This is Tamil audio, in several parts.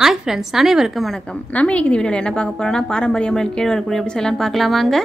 ஹாய் ஃப்ரெண்ட்ஸ் அனைவருக்கும் வணக்கம். நம்ம இன்னைக்கு இந்த வீடியோவில் என்ன பார்க்க போகிறோன்னா பாரம்பரிய முறையில் கேழ்வரகு எப்படி செய்யலாம்னு பார்க்கலாம் வாங்க.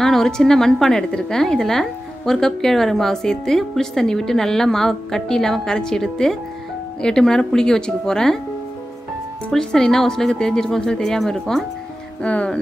நான் ஒரு சின்ன மண்பானை எடுத்திருக்கேன். இதில் ஒரு கப் கேழ்வரகு மாவு சேர்த்து புளிச்சு தண்ணி விட்டு நல்லா மாவு கட்டி இல்லாமல் கரைச்சி எடுத்து எட்டு மணி நேரம் புளிக்க வச்சுக்க போகிறேன் புளிச்சு தண்ணினா ஒரு சிலருக்கு தெரிஞ்சிருக்கும் ஒரு சிலருக்கு தெரியாமல் இருக்கும்.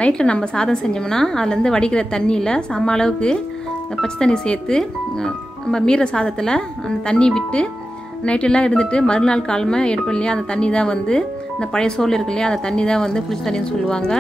நைட்டில் நம்ம சாதம் செஞ்சோம்னா அதுலேருந்து வடிக்கிற தண்ணியில் சம அளவுக்கு பச்சை தண்ணி சேர்த்து நம்ம மீற சாதத்தில் அந்த தண்ணி விட்டு நைட்டெல்லாம் இருந்துட்டு மறுநாள் காலமாக எடுப்போம் இல்லையா? அந்த தண்ணி தான் வந்து அந்த பழைய சோறு இருக்கு இல்லையா? அந்த தண்ணி தான் வந்து புளிச்ச தண்ணின்னு சொல்லுவாங்க.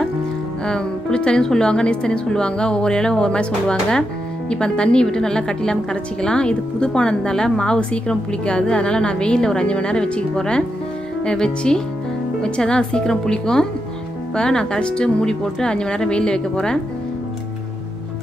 அஹ், புளிச்ச தண்ணின்னு சொல்லுவாங்க நீஸ் தண்ணின்னு சொல்லுவாங்க ஒவ்வொரு இடம் ஒவ்வொரு மாதிரி சொல்லுவாங்க. இப்போ அந்த தண்ணி விட்டு நல்லா கட்டிலாமல் கரைச்சிக்கலாம். இது புது பானந்தால மாவு சீக்கிரம் புளிக்காது. அதனால் நான் வெயிலில் ஒரு அஞ்சு மணி நேரம் வச்சுக்க போகிறேன் வச்சு வச்சா தான் சீக்கிரம் புளிக்கும். இப்போ நான் கரைச்சிட்டு மூடி போட்டு அஞ்சு மணி நேரம் வெயிலில் வைக்க போகிறேன்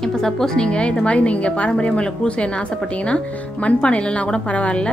இப்போ சப்போஸ் நீங்கள் இந்த மாதிரி நீங்கள் பாரம்பரிய முறையில் கூழ் செய்யணும்னு ஆசைப்பட்டீங்கன்னா மண்பானை இல்லைனா கூட பரவாயில்ல.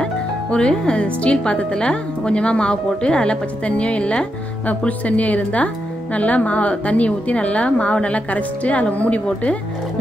ஒரு ஸ்டீல் பாத்திரத்தில் கொஞ்சமாக மாவு போட்டு அதில் பச்சை தண்ணியோ இல்லை புளிச்சு தண்ணியோ இருந்தால் நல்லா மாவு தண்ணி ஊற்றி நல்லா மாவை நல்லா கரைச்சிட்டு அதில் மூடி போட்டு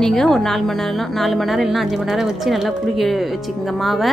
நீங்கள் ஒரு நாலு மணி நேரம் நாலு மணி நேரம் இல்லைனா அஞ்சு மணி நேரம் வச்சு நல்லா புளிக்க வச்சுக்கோங்க மாவை.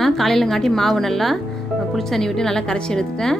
நான் காலையிலங்காட்டி மாவு நல்லா புளிச்சு தண்ணி விட்டு நல்லா கரைச்சி எடுத்துட்டேன்.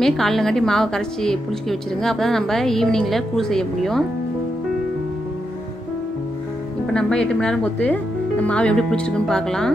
எப்பவுமே காலைலங்காட்டி மாவை கரைச்சி புளிச்சிக்க வச்சுருங்க. அப்போ தான் நம்ம ஈவினிங்கில் கூழ் செய்ய முடியும். இப்போ நம்ம எட்டு மணி நேரம் பொறுத்து இந்த மாவு எப்படி புளிச்சிருக்குன்னு பார்க்கலாம்.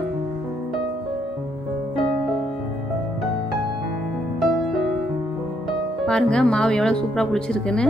பாருங்க மாவு எவ்வளோ சூப்பராக புளிச்சிருக்குன்னு.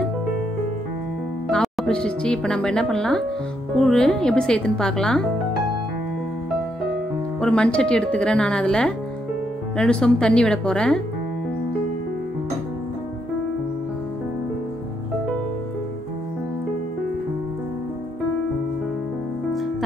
மாவு புளிச்சிருச்சு. இப்போ நம்ம என்ன பண்ணலாம்? கூழ் எப்படி செய்யுதுன்னு பார்க்கலாம். ஒரு மண் சட்டி எடுத்துக்கிறேன் நான் அதில். ரெண்டு சொம்பு தண்ணி விட போகிறேன்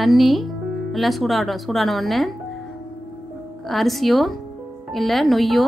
தண்ணி நல்லா சூடாடும் சூடான உடனே அரிசியோ இல்லை நொய்யோ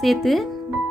சேர்த்து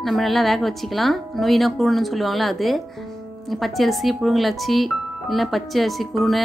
நம்ம நல்லா வேக வச்சுக்கலாம். நொய்னா குருணுன்னு சொல்லுவாங்களா அது. பச்சை அரிசி புழுங்கலரிசி இல்லை பச்சை அரிசி குருணை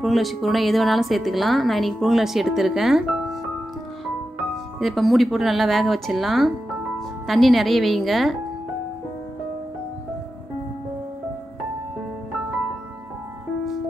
புழுங்கலரிசி குருணை எது வேணாலும் சேர்த்துக்கலாம். நான் இன்றைக்கி புழுங்கலரிசி எடுத்திருக்கேன். இதை இப்போ மூடி போட்டு நல்லா வேக வச்சிடலாம். தண்ணி நிறைய வைங்க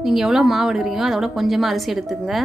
நீங்கள் எவ்வளோ மாவு எடுக்கிறீங்களோ அதோட கொஞ்சமாக அரிசி எடுத்துக்கங்க.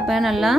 இப்போ நல்லா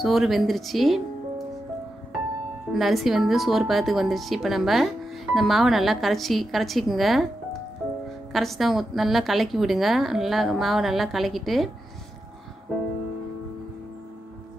சோறு வெந்துருச்சு. இந்த அரிசி வந்து சோறு பதத்துக்கு வந்துருச்சு. இப்போ நம்ம இந்த மாவை நல்லா கரைச்சி கரைச்சிக்குங்க. கரைச்சி தான் நல்லா கலக்கி விடுங்க. நல்லா மாவை நல்லா கலக்கிட்டு.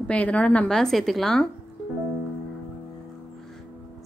இப்போ இதனோட நம்ம சேர்த்துக்கலாம்.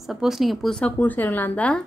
சப்போஸ் நீங்கள் புதுசாக கூழ் செய்கிறவங்களா இருந்தால்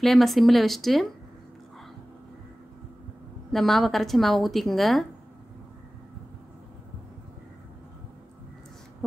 ஃப்ளேமை சிம்மில் வச்சுட்டு இந்த மாவை கரைச்ச மாவை ஊற்றிக்குங்க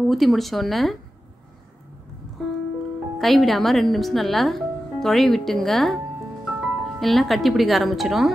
ஊற்றி முடித்தோடனே கைவிடாமல் கை விடாமல் ரெண்டு நிமிஷம் நல்லா தொழவி விட்டுங்க இல்லைன்னா கட்டி பிடிக்க ஆரம்பிச்சிடும்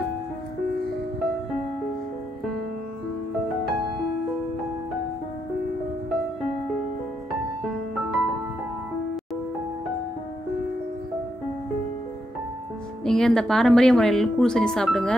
நீங்கள் இந்த பாரம்பரிய முறையில் கூழ் செஞ்சு சாப்பிடுங்க.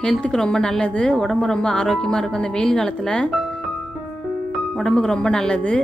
ஹெல்த்துக்கு ரொம்ப நல்லது. உடம்பு ரொம்ப ஆரோக்கியமாக இருக்கும். இந்த வெயில் காலத்தில் உடம்புக்கு ரொம்ப நல்லது.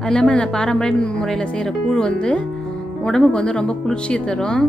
அது இல்லாமல் இந்த பாரம்பரிய முறையில் செய்கிற கூழ் வந்து உடம்புக்கு வந்து ரொம்ப குளிர்ச்சியை தரும்.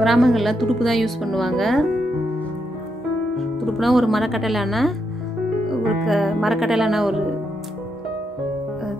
கிராமங்களில் துடுப்பு தான் யூஸ் பண்ணுவாங்க. துடுப்புனா ஒரு மரக்கட்டையிலான ஒரு க மரக்கட்டையிலான ஒரு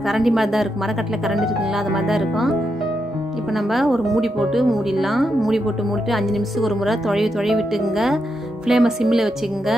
கரண்டி மாதிரி தான் இருக்கும். மரக்கட்டையில் கரண்டி இருக்குங்களா? அது மாதிரி தான் இருக்கும். இப்போ நம்ம ஒரு மூடி போட்டு மூடிடலாம். மூடி போட்டு மூடிட்டு அஞ்சு நிமிஷத்துக்கு ஒரு முறை தொழவி தொழவி விட்டுக்குங்க. ஃப்ளேமை சிம்மில் வச்சுக்கோங்க.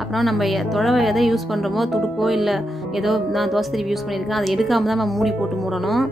அப்புறம் நம்ம தொழவை எதை யூஸ் பண்ணுறோமோ துடுப்போ இல்லை ஏதோ நான் தோசை திருப்பி யூஸ் பண்ணியிருக்கேன் அதை எடுக்காமல் தான் நம்ம மூடி போட்டு மூடணும்.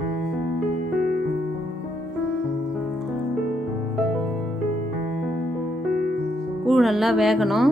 கூழ் நல்லா வேகணும்.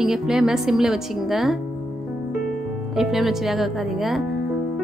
நீங்கள் ஃப்ளேமை சிம்மில் வச்சுக்கோங்க. ஹை ஃப்ளேமில் வச்சு வேக வைக்காதீங்க.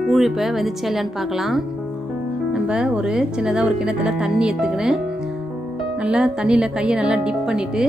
கூழ் இப்போ வெந்துச்சு இல்லையான்னு பார்க்கலாம். நம்ம ஒரு சின்னதாக ஒரு கிணத்துல தண்ணி எடுத்துக்கின்னு நல்லா தண்ணியில் கையை நல்லா டிப் பண்ணிவிட்டு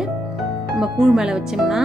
நம்ம கூழ் மேலே வச்சோம்னா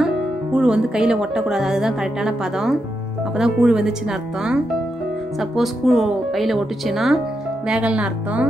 கூழ் வந்து கையில் ஒட்டக்கூடாது. அதுதான் கரெக்டான பதம். அப்போ தான் கூழ் வந்துச்சுன்னு அர்த்தம். சப்போஸ் கூழ் கையில் ஒட்டுச்சுன்னா வேகல்னு அர்த்தம்.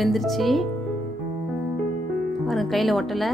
வெந்துருச்சு. பாருங்க கையில் ஒட்டலை.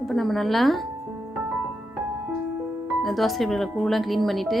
இப்போ நம்ம நல்லா தோசை கூழெலாம் க்ளீன் பண்ணிவிட்டு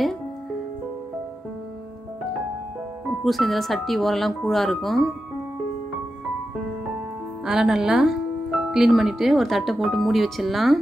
கூழ் செஞ்சாலும் சட்டி ஓரெல்லாம் கூழாக இருக்கும். அதெல்லாம் நல்லா க்ளீன் பண்ணிவிட்டு ஒரு தட்டை போட்டு மூடி வச்சிடலாம்.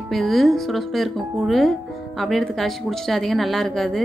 இப்போ இது சுட சுட இருக்கும் கூழ். அப்படியே எடுத்து கரைச்சி குடிச்சிடாதீங்க நல்லா இருக்காது.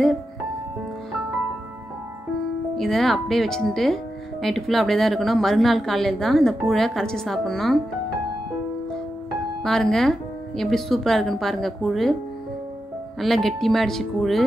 இதை அப்படியே வச்சுட்டு நைட்டு ஃபுல்லாக அப்படியே தான் இருக்கணும். மறுநாள் காலையில் தான் இந்த கூழை கரைச்சி சாப்பிட்ணும். பாருங்கள் எப்படி சூப்பராக இருக்குன்னு பாருங்கள் கூழ். நல்லா கெட்டிமாகிடுச்சு கூழ்.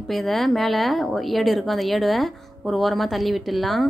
இப்போ இதை மேலே ஏடு இருக்கும் அந்த ஏடுவை ஒரு ஓரமாக தள்ளி விட்டுடலாம்.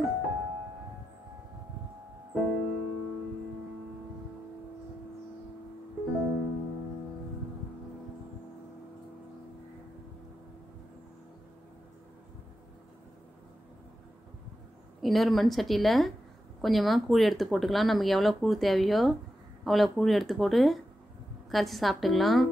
இன்னொரு மண் சட்டியில் கொஞ்சமாக கூழ் எடுத்து போட்டுக்கலாம். நமக்கு எவ்வளோ கூழ் தேவையோ அவ்வளோ கூழ் எடுத்து போட்டு கரைச்சி சாப்பிட்டுக்கலாம்.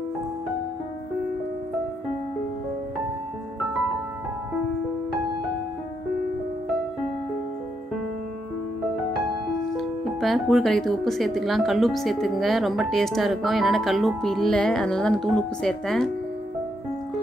இப்போ கூழ் கரைக்கு உப்பு சேர்த்துக்கலாம். கல் உப்பு சேர்த்துக்குங்க. ரொம்ப டேஸ்ட்டாக இருக்கும். என்னோட கல் உப்பு இல்லை. அதனால தான் நான் தூள் உப்பு சேர்த்தேன்.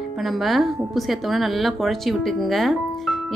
இப்போ நம்ம உப்பு சேர்த்தோன்னா நல்லா குழச்சி விட்டுக்குங்க.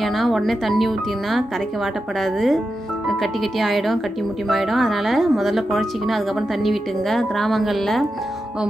ஏன்னா உடனே தண்ணி ஊற்றினா கரைக்க வாட்டப்படாது. கட்டி கட்டி ஆகிடும் கட்டி முட்டியும் ஆகிடும் அதனால் முதல்ல குழச்சிக்கணும் அதுக்கப்புறம் தண்ணி விட்டுங்க. கிராமங்களில்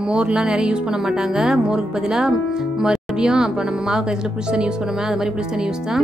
மோர்லாம் நிறைய யூஸ் பண்ண மாட்டாங்க. மோருக்கு பதிலாக மறுபடியும் இப்போ நம்ம மாவு கரைசலில் புளிச்சு தண்ணி யூஸ் பண்ணுவோம் அது மாதிரி புளிச்சு தண்ணி யூஸ் தான்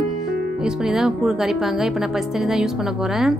யூஸ் பண்ணி தான் கூழ் கரைப்பாங்க. இப்போ நான் பசி தண்ணி தான் யூஸ் பண்ண போகிறேன்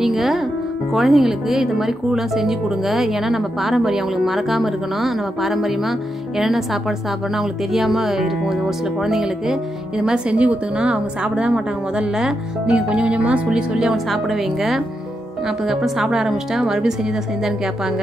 நீங்கள் குழந்தைங்களுக்கு இந்த மாதிரி கூழெலாம் செஞ்சு கொடுங்க. ஏன்னா நம்ம பாரம்பரியம் அவங்களுக்கு மறக்காமல் இருக்கணும். நம்ம பாரம்பரியமாக என்னென்ன சாப்பாடு சாப்பிட்றோன்னா அவங்களுக்கு தெரியாமல் இருக்கும். ஒரு சில குழந்தைங்களுக்கு இது மாதிரி செஞ்சு கொடுத்தீங்கன்னா அவங்க சாப்பிட மாட்டாங்க முதல்ல. நீங்கள் கொஞ்சம் கொஞ்சமாக சொல்லி சொல்லி அவங்க சாப்பிட வைங்க. அதுக்கப்புறம் சாப்பிட ஆரம்பிச்சிட்டா மறுபடியும் செஞ்சு தான் செஞ்சான்னு கேட்பாங்க.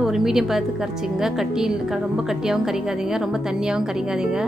ஒரு மீடியம் பார்த்து கரைச்சிங்க கட்டி ரொம்ப கட்டியாகவும் கரைக்காதீங்க. ரொம்ப தண்ணியாகவும் கரைக்காதீங்க.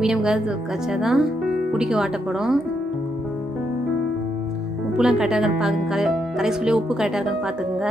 மீடியம் கருத்து கரைச்சா தான் குடிக்க வாட்டப்படும். உப்புலாம் கரெக்டாக இருக்கான்னு பார்க்க கரை கரை சொல்லி உப்பு கரெக்டாக இருக்கான்னு பார்த்துக்குங்க.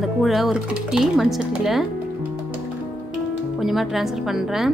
அந்த கூழை ஒரு குட்டி மண் சட்டியில் கொஞ்சமாக ட்ரான்ஸ்ஃபர் பண்ணுறேன்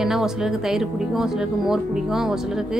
ஏன்னா ஒரு சிலருக்கு தயிர் பிடிக்கும் ஒரு சிலருக்கு மோர் பிடிக்கும் ஒரு சிலருக்கு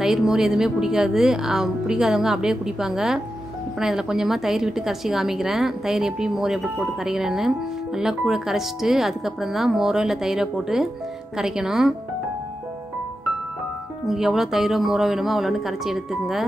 தயிர் மோர் எதுவுமே பிடிக்காது. பிடிக்காதவங்க அப்படியே குடிப்பாங்க. இப்போ நான் இதில் கொஞ்சமாக தயிர் விட்டு கரைச்சி காமிக்கிறேன். தயிர் எப்படி மோர் எப்படி போட்டு கரைக்கிறேன்னு. நல்லா கூழை கரைச்சிட்டு அதுக்கப்புறம் தான் மோரோ இல்லை தயிரோ போட்டு கரைக்கணும். உங்களுக்கு எவ்வளோ தயிரோ மோரோ வேணுமோ அவ்வளோன்னு கரைச்சி எடுத்துக்கோங்க.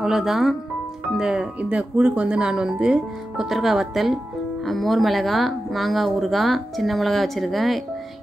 அவ்வளோதான் இந்த இந்த கூழுக்கு வந்து நான் வந்து கொத்தரக்காய் வத்தல் மோர் மிளகா மாங்காய் ஊறுகாய் சின்ன மிளகா வச்சுருக்கேன்.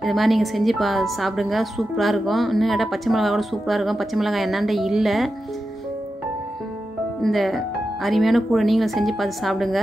இது மாதிரி நீங்கள் செஞ்சு பா சாப்பிடுங்க. சூப்பராக இருக்கும். இன்னும் இடம் பச்சை மிளகா கூட சூப்பராக இருக்கும். பச்சை மிளகாய் என்னாண்ட இல்லை. இந்த அருமையான கூழை நீங்களும் செஞ்சு பார்த்து சாப்பிடுங்க.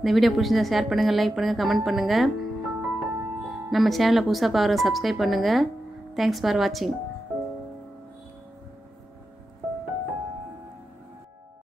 இந்த வீடியோ பிடிச்சிருந்தா ஷேர் பண்ணுங்கள் லைக் பண்ணுங்கள் கமெண்ட் பண்ணுங்கள் நம்ம சேனலை புதுசாக பாருங்கள் சப்ஸ்கிரைப் பண்ணுங்கள் தேங்க்ஸ் ஃபார் வாட்சிங்